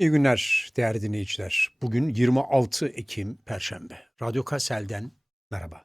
İyi günler değerli dinleyiciler. Bugün 26 Ekim Perşembe. Radyo Kassel'den merhaba.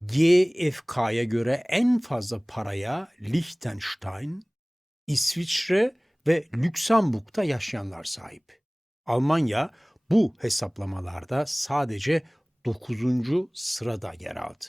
GFK'ya göre en fazla paraya Liechtenstein, İsviçre ve Lüksemburg'da yaşayanlar sahip. Almanya bu hesaplamalarda sadece 9. sırada yer aldı.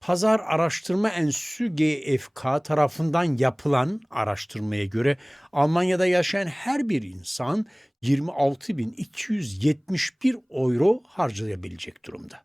Pazar Araştırma Enstitüsü GFK tarafından yapılan araştırmaya göre Almanya'da yaşayan her bir insan 26.271 euro harcayabilecek durumda.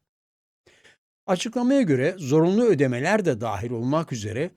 Açıklamaya göre zorunlu ödemeler de dahil olmak üzere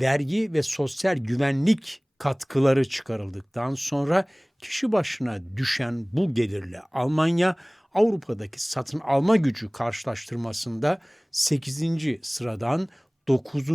vergi ve sosyal güvenlik katkıları çıkarıldıktan sonra kişi başına düşen bu gelirle Almanya Avrupa'daki satın alma gücü karşılaştırmasında 8. sıradan 9.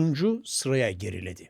sıraya geriledi.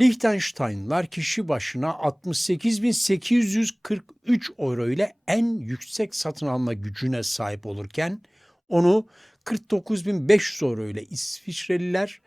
Liechtensteinlar kişi başına 68.843 euro ile en yüksek satın alma gücüne sahip olurken onu 49.500 euro ile İsviçreliler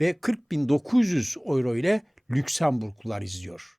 ve 40.900 euro ile Lüksemburglular izliyor.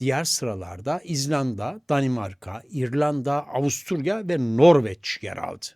Diğer sıralarda İzlanda, Danimarka, İrlanda, Avusturya ve Norveç yer aldı.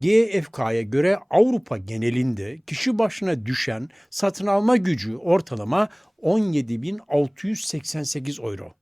GFK'ya göre Avrupa genelinde kişi başına düşen satın alma gücü ortalama 17.688 euro.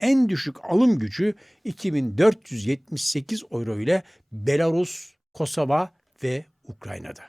En düşük alım gücü 2478 euro ile Belarus, Kosova ve Ukrayna'da.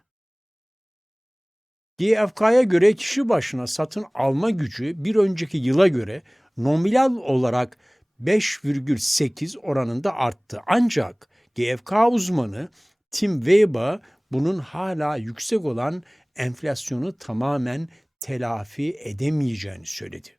GFK'ya göre kişi başına satın alma gücü bir önceki yıla göre nominal olarak 5,8 oranında arttı. Ancak GFK uzmanı Tim Weber bunun hala yüksek olan enflasyonu tamamen telafi edemeyeceğini söyledi.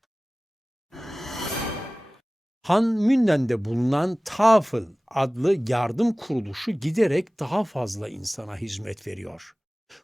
Han Münden'de bulunan Tafel adlı yardım kuruluşu giderek daha fazla insana hizmet veriyor.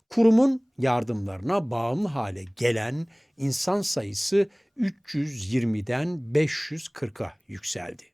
Kurumun yardımlarına bağımlı hale gelen insan sayısı 320'den 540'a yükseldi.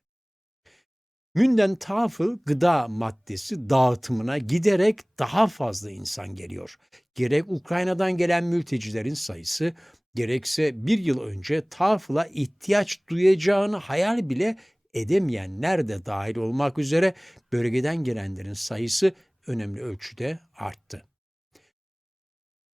Münden Tafel gıda maddesi dağıtımına giderek daha fazla insan geliyor. Gerek Ukrayna'dan gelen mültecilerin sayısı gerekse bir yıl önce Tafel'a ihtiyaç duyacağını hayal bile edemeyenler de dahil olmak üzere bölgeden gelenlerin sayısı önemli ölçüde arttı.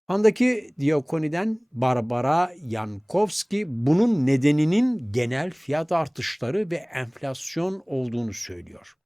Handaki Diakoni'den Barbara Yankovski bunun nedeninin genel fiyat artışları ve enflasyon olduğunu söylüyor.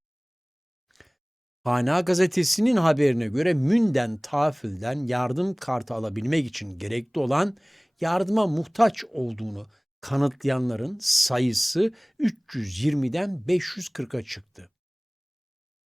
Hana gazetesinin haberine göre Münden Tafil'den yardım kartı alabilmek için gerekli olan yardıma muhtaç olduğunu kanıtlayanların sayısı 320'den 540'a çıktı.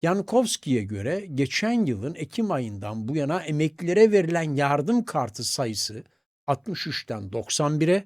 Yankovski'ye göre geçen yılın Ekim ayından bu yana emeklilere verilen yardım kartı sayısı 63'ten 91'e,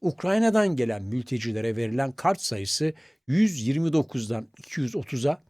Ukrayna'dan gelen mültecilere verilen kart sayısı 129'dan 230'a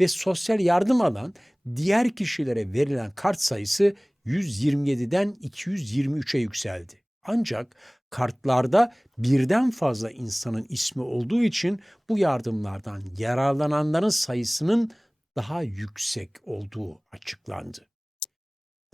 ve sosyal yardım alan diğer kişilere verilen kart sayısı 127'den 223'e yükseldi. Ancak kartlarda birden fazla insanın ismi olduğu için bu yardımlardan yararlananların sayısının daha yüksek olduğu açıklandı.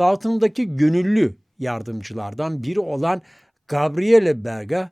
Dağıtımdaki gönüllü yardımcılardan biri olan Gabriele Berga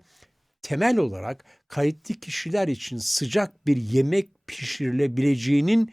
temel olarak kayıtlı kişiler için sıcak bir yemek pişirilebileceğinin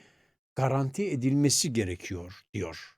garanti edilmesi gerekiyor diyor.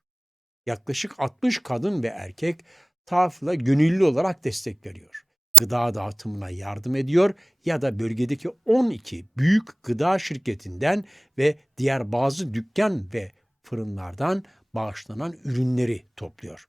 Yaklaşık 60 kadın ve erkek TAF'la gönüllü olarak destek veriyor gıda dağıtımına yardım ediyor ya da bölgedeki 12 büyük gıda şirketinden ve diğer bazı dükkan ve fırınlardan bağışlanan ürünleri topluyor.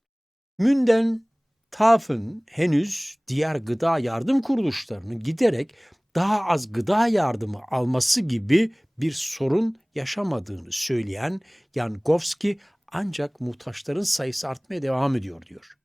Münden Taf'ın henüz diğer gıda yardım kuruluşlarını giderek daha az gıda yardımı alması gibi bir sorun yaşamadığını söyleyen Yankovski ancak muhtaçların sayısı artmaya devam ediyor diyor.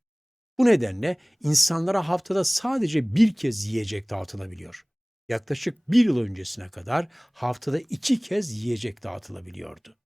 Bu nedenle insanlara haftada sadece bir kez yiyecek dağıtılabiliyor. yaklaşık bir yıl öncesine kadar haftada iki kez yiyecek dağıtılabiliyordu.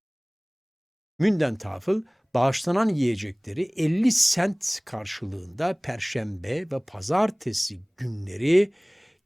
Mündentafel bağışlanan yiyecekleri 50 sent karşılığında perşembe ve pazartesi günleri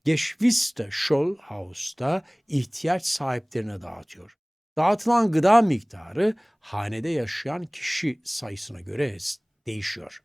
Geschwister Schollhaus'ta ihtiyaç sahiplerine dağıtıyor. Dağıtılan gıda miktarı hanede yaşayan kişi sayısına göre değişiyor.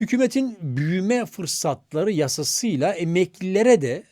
Hükümetin büyüme fırsatları yasasıyla emeklilere de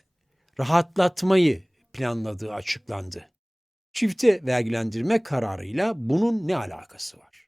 rahatlatmayı planladığı açıklandı. Çifte vergilendirme kararıyla bunun ne alakası var?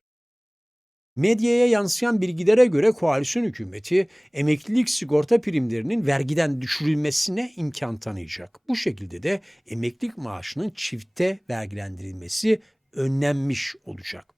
Medyaya yansıyan bilgilere göre koalisyon hükümeti emeklilik sigorta primlerinin vergiden düşürülmesine imkan tanıyacak. Bu şekilde de emeklilik maaşının çifte vergilendirilmesi önlenmiş olacak.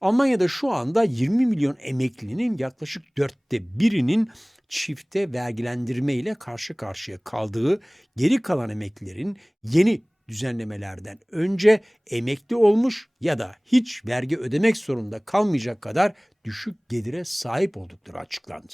Almanya'da şu anda 20 milyon emeklinin yaklaşık dörtte birinin çifte vergilendirme ile karşı karşıya kaldığı, geri kalan emeklilerin yeni düzenlemelerden önce emekli olmuş ya da hiç vergi ödemek zorunda kalmayacak kadar düşük gelire sahip oldukları açıklandı.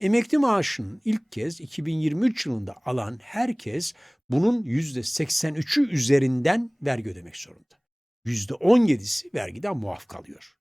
Emekli maaşının ilk kez 2023 yılında alan herkes bunun %83'ü üzerinden vergi ödemek zorunda. %17'si vergiden muaf kalıyor.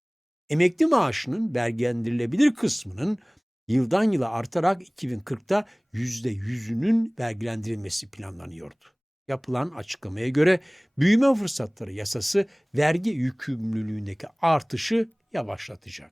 Emekli maaşının vergilendirilebilir kısmının yıldan yıla artarak 2040'ta %100'ünün vergilendirilmesi planlanıyordu. Yapılan açıklamaya göre büyüme fırsatları yasası vergi yükümlülüğündeki artışı yavaşlatacak.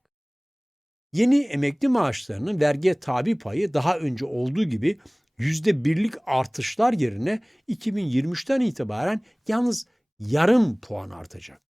Yeni emekli maaşlarının vergiye tabi payı daha önce olduğu gibi %1'lik artışlar yerine 2023'ten itibaren yalnız yarım puan artacak.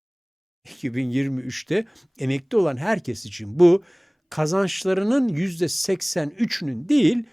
2023'te emekli olan herkes için bu kazançlarının %83'ünün değil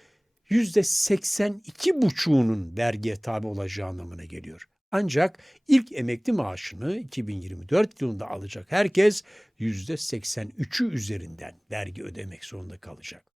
%82,5'unun vergiye tabi olacağı anlamına geliyor. Ancak ilk emekli maaşını 2024 yılında alacak herkes %83'ü üzerinden vergi ödemek zorunda kalacak.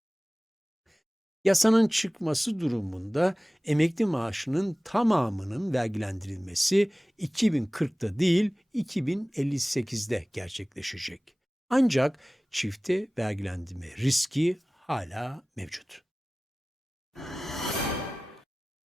Yasanın çıkması durumunda emekli maaşının tamamının vergilendirilmesi 2040'da değil 2058'de gerçekleşecek. Ancak çifte vergilendirme riski hala mevcut.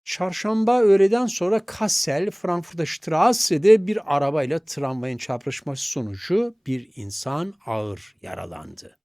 Çarşamba öğleden sonra Kassel, Frankfurter Strasse'de bir arabayla tramvayın çarpışması sonucu bir insan ağır yaralandı.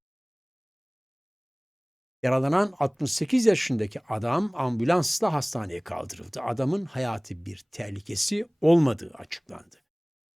Yaralanan 68 yaşındaki adam ambulansla hastaneye kaldırıldı. Adamın hayati bir tehlikesi olmadığı açıklandı.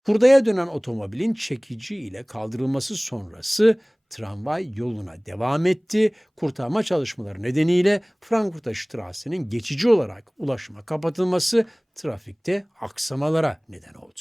Hurdaya dönen otomobilin çekici ile kaldırılması sonrası tramvay yoluna devam etti. Kurtarma çalışmaları nedeniyle Frankfurter Strasse'nin geçici olarak ulaşıma kapatılması trafikte aksamalara neden oldu.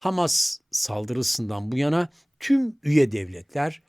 Hamas saldırısından bu yana tüm üye devletler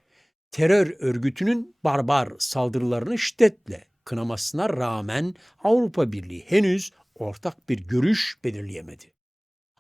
terör örgütünün barbar saldırılarını şiddetle kınamasına rağmen Avrupa Birliği henüz ortak bir görüş belirleyemedi.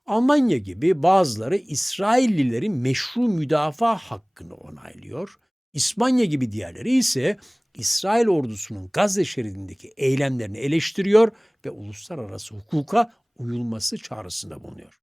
Almanya gibi bazıları İsraillilerin meşru müdafaa hakkını onaylıyor. İspanya gibi diğerleri ise İsrail ordusunun Gazze şeridindeki eylemlerini eleştiriyor ve uluslararası hukuka uyulması çağrısında bulunuyor.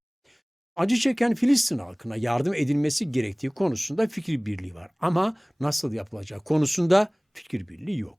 Acı çeken Filistin halkına yardım edilmesi gerektiği konusunda fikir birliği var ama nasıl yapılacağı konusunda fikir birliği yok.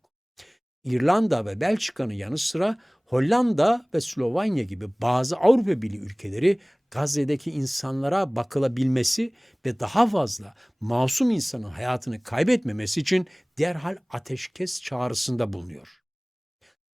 İrlanda ve Belçika'nın yanı sıra Hollanda ve Slovanya gibi bazı Avrupa Birliği ülkeleri Gazze'deki insanlara bakılabilmesi ve daha fazla masum insanın hayatını kaybetmemesi için derhal ateşkes çağrısında bulunuyor.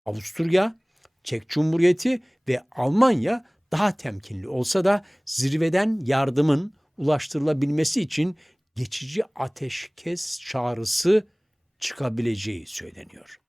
Avusturya, Çek Cumhuriyeti ve Almanya daha temkinli olsa da zirveden yardımın ulaştırılabilmesi için geçici ateşkes çağrısı çıkabileceği söyleniyor.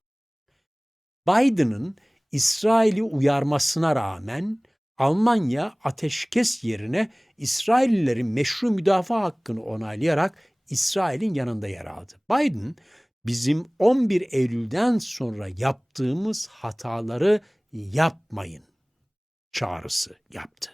Biden'ın İsrail'i uyarmasına rağmen Almanya ateşkes yerine İsraillilerin meşru müdafaa hakkını onaylayarak İsrail'in yanında yer aldı. Biden bizim 11 Eylül'den sonra yaptığımız hataları yapmayın çağrısı yaptı.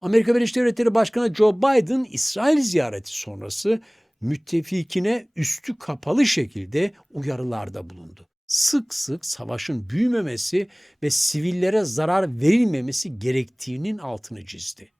Amerika Birleşik Devletleri Başkanı Joe Biden İsrail ziyareti sonrası müttefikine üstü kapalı şekilde uyarılarda bulundu sık sık savaşın büyümemesi ve sivillere zarar verilmemesi gerektiğinin altını çizdi.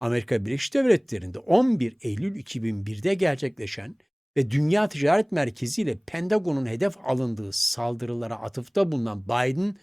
Amerika Birleşik Devletleri'nde 11 Eylül 2001'de gerçekleşen ve Dünya Ticaret Merkezi ile Pentagon'un hedef alındığı saldırılara atıfta bulunan Biden,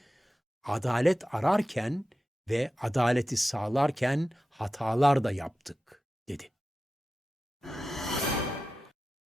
adalet ararken ve adaleti sağlarken hatalar da yaptık dedi.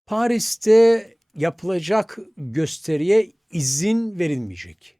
Paris'te yapılacak gösteriye izin verilmeyecek.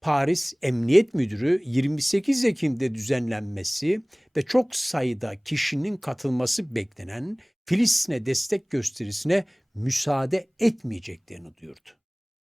Paris Emniyet Müdürü 28 Ekim'de düzenlenmesi ve çok sayıda kişinin katılması beklenen Filistin'e destek gösterisine müsaade etmeyeceklerini duyurdu.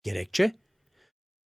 Gerekçe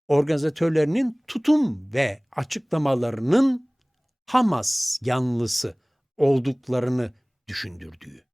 organizatörlerinin tutum ve açıklamalarının Hamas yanlısı olduklarını düşündürdüğü.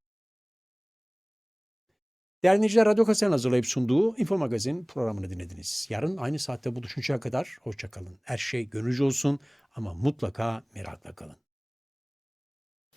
Değerli dinleyiciler, Radyo Kasen hazırlayıp sunduğu Info Magazin programını dinlediniz. Yarın aynı saatte buluşuncaya kadar hoşçakalın. Her şey gönülce olsun ama mutlaka merakla kalın.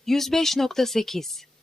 105.8